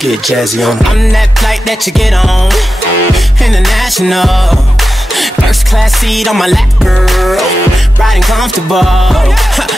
Get jazzy on. I'm that flight that you get on. International. First class seat on my lap, girl. Riding comfortable.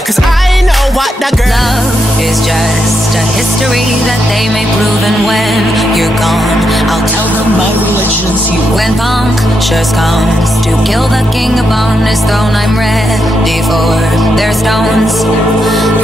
Cause I know what that girl. Love is just a history that they may prove, and when you're gone, I'll tell them my religion's you. When punctures comes to kill the king upon his throne, I'm ready for their stones.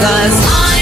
Cause I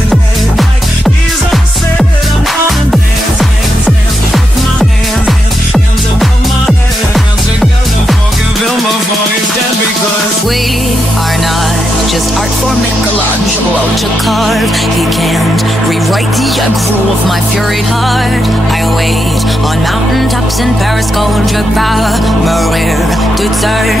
We are not just art for Michelangelo to carve. He can't rewrite the aggro of my fury heart. I wait on mountaintops in Paris, mourir to turn.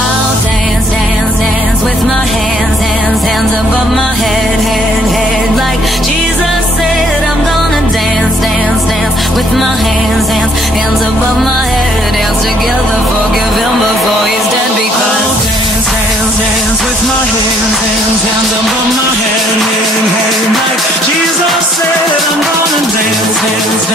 I'll dance, dance, dance with my hands, hands, hands above my head, head, head. Like Jesus said, I'm gonna dance, dance, dance with my hands,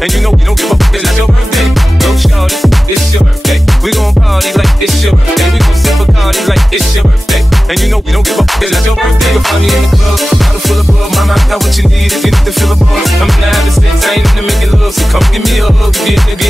And you know we don't give up, it's not your birthday. Go shorty, it's your birthday. We gon' party like it's your birthday. We gon' sip Bacardi like it's your birthday. And you know we don't give up, it's not your birthday. You'll find me in the club, bottle full of bug. Mama, I got what you need if you need to fill a buzz. I'm in the habit I ain't into making love. So come give me a hug, if you're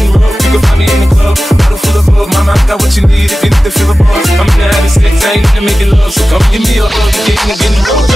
got what you need if you need to fill a buzz. I'm in the habit sex, I ain't into making love. So come give me a hug, if you're getting rough.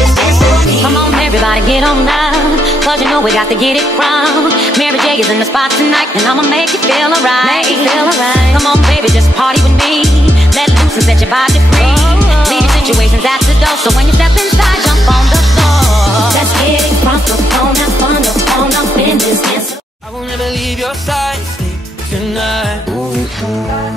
Come on, everybody, get on down. Cause you know we got to get it wrong. Mary J is in the spot tonight, and I'ma make you feel alright. Make you feel alright. Come on, baby, just party with me. Let loose and set your body free. Oh. Leave your situations at the door, so when you step inside, jump on the floor. Let's get it from the phone, have fun, up on up in this dance. I will never leave your side. Stay goodnight.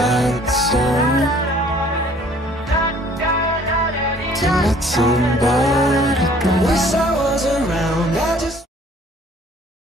Like so To somebody